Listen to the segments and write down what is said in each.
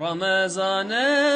رمضان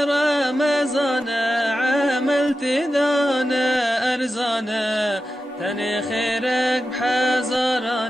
رمضان عملت دانه ارزانه تن خیرک ما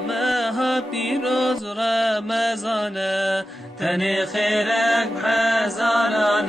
مهابتی روز رمزانه تن خیرک ما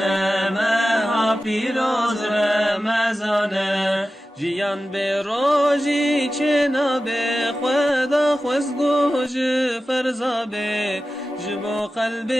مهابتی روز رمضان. جیان به روزی چنا به خدا خوز گوش فرزابه. جبو قلب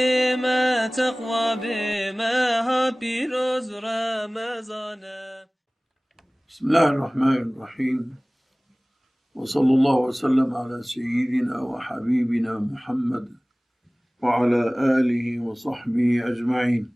ما تقوى به ما ها پیروز رمضان. بسم الله الرحمن الرحيم. وصلى الله وسلم على سيدنا وحبيبنا محمد وعلى آله وصحبه أجمعين.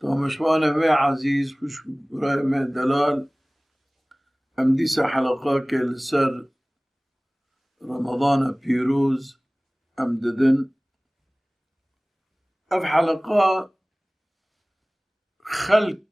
طامشوانا بي عزيز خوش براي ما دلال. ام ديسا حلقات لسر رمضان بيروز أم ددن؟ أف حلقة خلق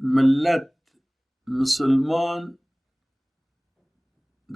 ملت مسلمان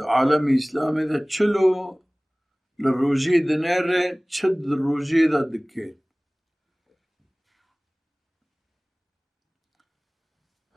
عالم اسلامي دا چلو للروجي دنيري چد الروجي دا دكي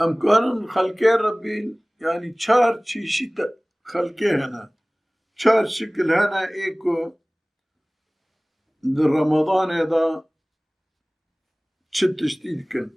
امکان خلقه ربین يعني چار چیشی خلقه هنا چار شكل هنا ايكو در رمضان هذا شد تشتيد كن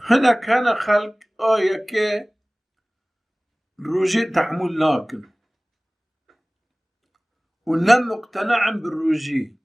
هنا كان خلق آية كي روجي تحمل لكن. ونم مقتنع بالروجي.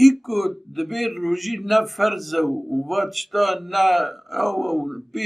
ایکو دبیر روژی نه فرز و واتشتا نه أو أو بی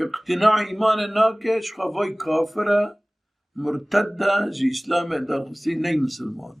اقتناع ایمان ناکش خواه کافره جی إسلام در خصی نی مسلمان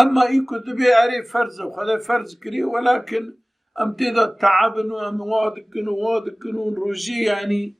أما ایکو دبی عری فرز و خدا فرز کری ولكن ام تيدا تعبن و ام وادكن وادكن روجي يعني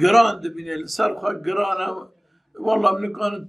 قران دبين السرخة قران والله من كانت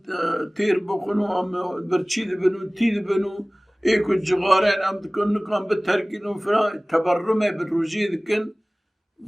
تير بخنو أم برشيد بنو تيد بنو ايكو جغارين أم تكون كان بتركينو فرا تبرمه بالروجي ذكن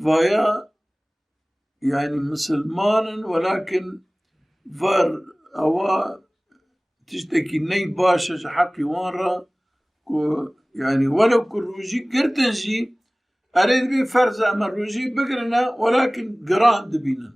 فايا يعني مسلمان ولكن فار اوا تشتكي ني باشا حقي وانرا كو يعني ولو كل روجي قرتنجي أريد بي فرز أما الروجي بقرنا ولكن قران دبينا.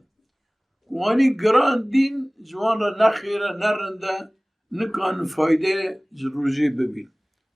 واني قران دين جوان را نخيرا نرندا نكان فايدة جروجي ببين.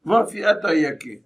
وفي أتا يكي.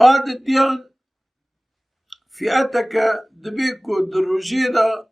آد أتك دبيكو دروجي دا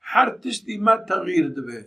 حر تشتي ما تغيير دبي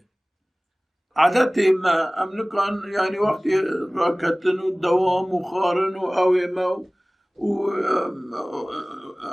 عادتي ما أم نكان يعني وقت راكتنو دوام وخارنو أو و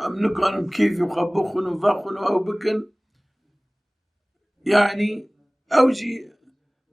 نكان كيف يخبخن وفخن آو بكن يعني اوجي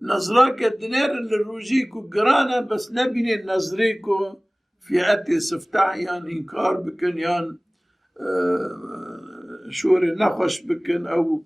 نظراك الدنير للروجيكو قرانا بس نبني نظريكو في أتي سفتع يعني إنكار بكن يعني شوري نخش بكن أو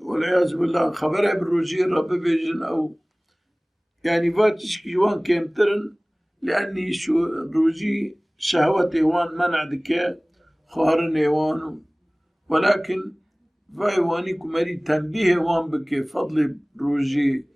والعياذ بالله خبرها بالروجي رب بيجن أو يعني فاتش جوان كيمترن لأني شو روجي شهوة إيوان منع دكا خارن إيوان ولكن فايواني كمري تنبيه وان بك فضل روجي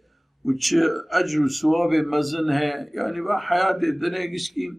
وش أجر سواب مزنها يعني با حياة الدنيا قشكي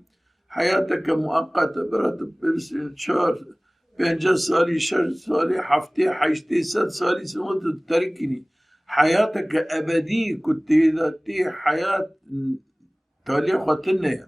حياتك مؤقتة برات برس شهر بينجا سالي شهر سالي حفتي حيشتي ست سالي سموت تركني حياتك أبدي كنت إذا تي حياة تالي خطنة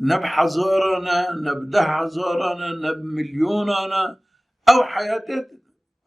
نب حزارنا نب ده حزارنا نب مليوننا أو حياتنا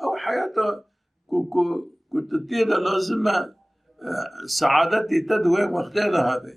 أو حياته كو كو كنت تيدا لازم سعادتي تدوي وقتها هذا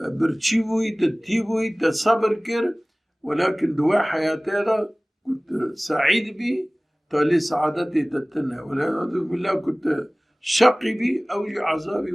ورب تتنقوي برتشيوي تتيبوي تصبر كر ولكن دوا حياتي كنت سعيد بي تالي سعادتي تتنى ولا بالله كنت شقي بي أو عذابي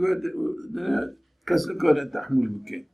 كسر كان تحمل مكان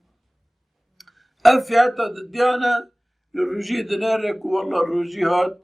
أفياتا الديانة للرجي دنارك والله الرجي هاد.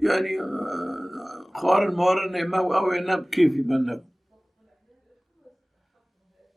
يعني خارن مارن ما أو ينب كيف يبنب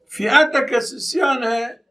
فئاتك سسيانة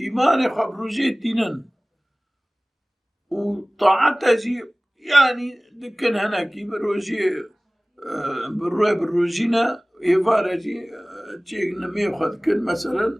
إيمان خبروجي تينن وطاعتها جي يعني دكن هناكي بروجي آه، بالروي جي آه، تشيك نمي خد كن مثلا.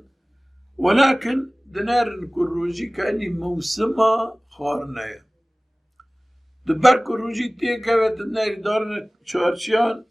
ولكن دنار نكون روجي كأني موسمة خارنايا دبر كل روجي تيكا دنار دارنا شارشيان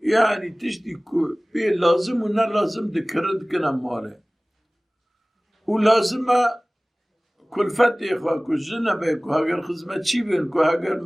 يعني تشتي كو بي لازم ونا لازم دكرد كنا مالة. ولازم كل فتي خوا كل جنة بي كو هاگر خدمت چي بين كو هاگر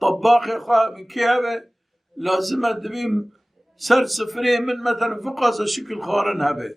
طباخ خوا من كي هبه؟ لازم دبي سر سفري من مثلا فقاس شكل خارن هبه.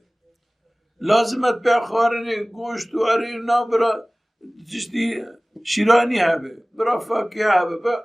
لازم تبيع خارن گوشت و اري نابرا تشتي شيراني هبه. برا فاكهة هبه.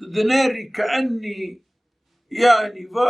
دناري كأني يعني va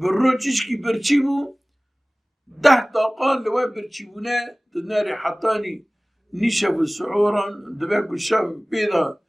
بالروجشكي برشيبو ده طاقان لوا برشيبونا تناري حطاني نيشا سعورا دباكو الشاف بيضا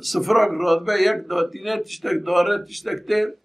صفراق رادبا يك داتينا تشتك دارات تشتك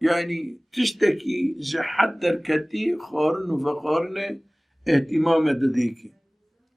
يعني تشتكي جحد دركتي خارن وفقارن اهتمام دديكي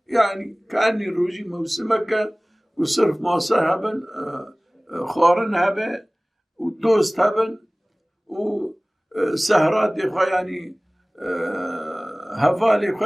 يعني كأني روجي موسمك وصرف ما هبن آه خارن هبه و دوست هبن و سهرات خو يعني هفالي خو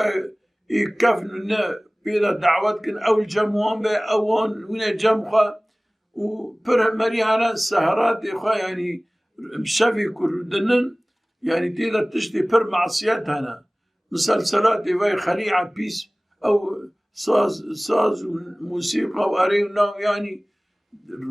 يكفن بيلا دعوات كن أو الجموان به اوان وين جمخه و پر مريانا سهرات خو يعني مشافي كردنن يعني تيدا تشتي پر معصيات هنا مسلسلات في خليعة بيس أو ساز ساز وموسيقى واري يعني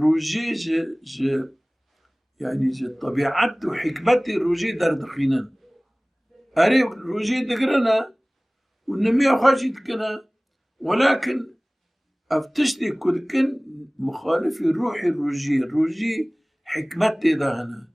روجي جي جي يعني جي طبيعته وحكمتي روجي دردخينا أري روجي دقرنا والنمية خاشي تكنا ولكن أفتشتي كن مخالف روحي الروجي. الروجي حكمتي ده هنا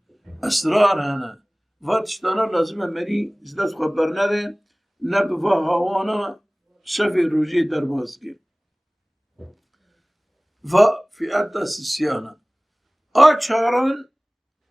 أسرار هنا. فاتشتانا لازم مري زدت خبرنا ده نبفا هوانا شفي الروجي درباسكي وفئات السيانة أشهرا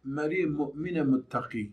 مري مؤمن متقي.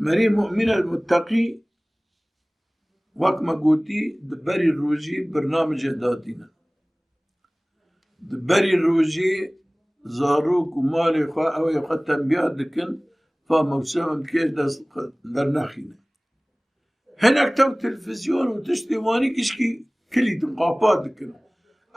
مري مؤمن المتقي وقت ما قوتي دبري الروجي برنامج دادينا دبري الروجي زاروك ومالي خوا أو يخا تنبيات دكن فموسم كيش در نخينا هناك تو تلفزيون وتشتي واني كشكي كلي دقاقات دكن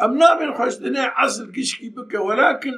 ام نابن خشتني عسل كشكي بك ولكن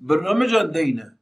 برنامج دينا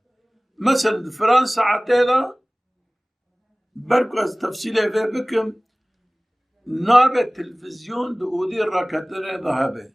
مثلا فرنسا عتيدا بركو از تفصيلة في بكم. نابة تلفزيون دو اودي راكتر ذهبة.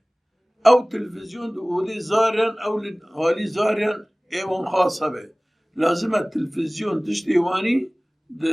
أو تلفزيون دو اودي زاريان أو هالي زاريان إيوان خاصة به لازم التلفزيون تشتي واني د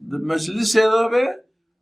مجلس هذا به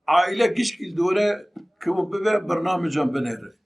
عائلة كشكل دولة كم ببه برنامج بنيره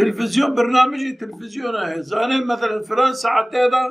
تلفزيون برنامجي تلفزيون هي زاني مثلا فرنسا عتيدا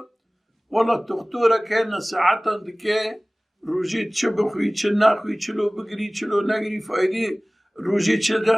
والله الدكتورة كأن ساعتا دكي روجي تشبه خوي تشنا خوي تشلو بقري تشلو نقري فايدي روجي تشدا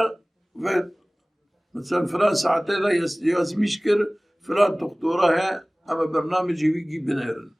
مثلا فرنسا عتيدا يازميش كر فلان دكتورة هي أما برنامج ويجي بنيرن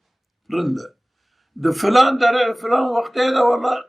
رنده. ده فلان دار فلان وقت هذا والله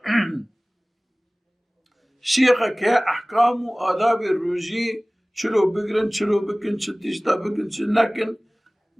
شيخة كه أحكام وآداب الروجي شلو بقرن شلو بكن شو تشتا بكن شو نكن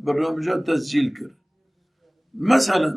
برنامجات تسجيل كر مثلا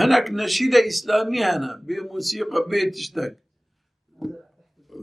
هناك نشيدة إسلامية هنا بموسيقى بيت تشتاك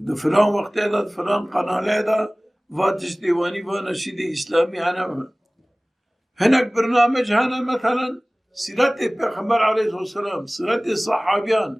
ده فلان وقت هذا فلان قناة هذا فاتش ديواني نشيدة إسلامية هنا هناك برنامج هنا مثلا سيرة البيغمبر عليه الصلاة والسلام سيرة الصحابيان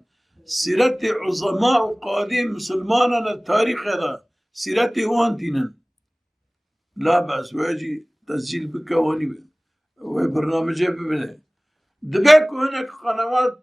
سيرة عظماء قادم مسلمان التاريخ هذا سيرة وانتنا لا بأس ويجي تسجيل بك واني وبرنامج ببنى دبيكو هناك قنوات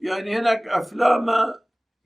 يعني هناك أفلام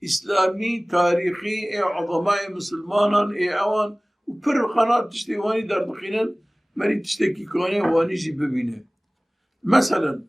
إسلامي تاريخي إيه عظماء مسلمان إيه أوان وبر قناة تشتي واني دار دخينا مري تشتكي كوني واني جي ببينه مثلا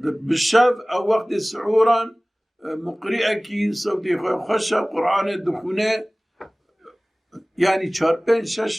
بالشاف أو وقت سعورا مقرئكي صوتي خشة قرآن دخونه يعني چهار پنج شش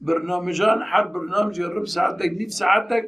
برنامجان هر برنامج ربع ساعتك نيف ساعتك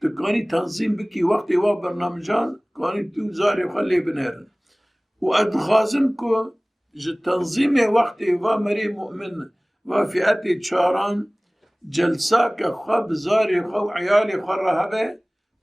تكوني تنظيم بكي وقت و برنامجان كوني تو زاري خلي بنيرن وأدخازمكو جي تنظيم وقتي ومري مؤمن وفئتي تشاران جلساك خب زاري خو عيالي خرهبه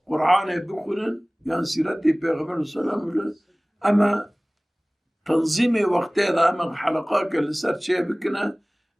قرآن بخونن صلى الله عليه وسلم أما تنظيمي وقتي هذا أما حلقات اللي صار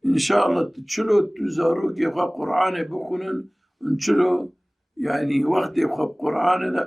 إن شاء الله تشلو تزاروك يخا قرآن بخونن نشلو يعني وقتي خب قرآن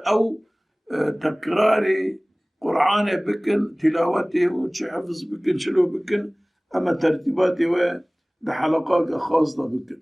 آه، تكراري قرآن بكن تلاوتي وشي حفظ بكن شلو بكن أما ترتيباتي و خاصة بكن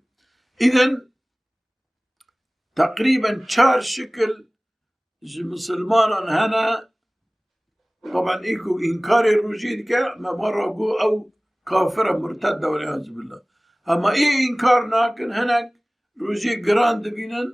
إذا تقريبا شار شكل مسلمان هنا طبعا إيكو إنكار الرجيد كا ما مرة أو كافرة مرتدة والعياذ بالله أما إيه إنكار ناكن هناك روجي جران دبينن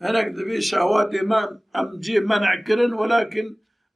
هناك دبي شهوات ما أم جي منع كرن ولكن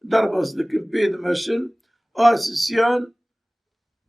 دربس لك بيد مشن آسسيان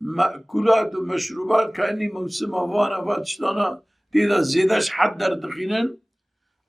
مأكولات ومشروبات كأني موسم وانا فاتشتانا تيدا زيداش حدر دخينن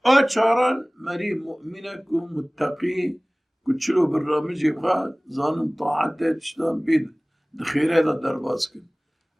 آچاران مري مؤمنك ومتقي كتشلو برنامج يبقى زانن طاعته تشتان بيد دخيرة دا درباس كن.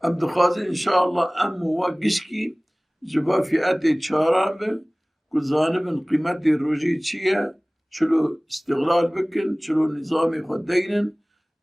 أم دخازي إن شاء الله أم وقشكي جبا فئاتي تشاران بي كل زانبن قيمتي الروجي تشيه شلو استغلال بكن شلو نظامي خدينن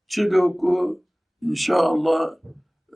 شلو كو إن شاء الله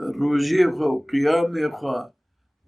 روجي خو قيامي خو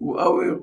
وأوي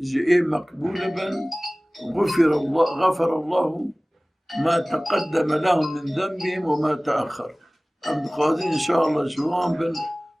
جئي مقبول بن غفر الله غفر الله ما تقدم لهم من ذنبهم وما تأخر. أم قاضي إن شاء الله شوان بن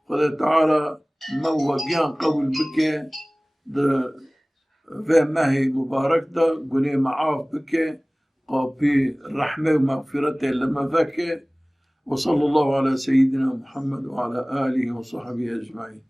قد تعالى موقيان قول بك ده في ماهي مبارك ده قولي معاف بك قابي الرحمة ومغفرته لما فك وصلى الله على سيدنا محمد وعلى آله وصحبه أجمعين.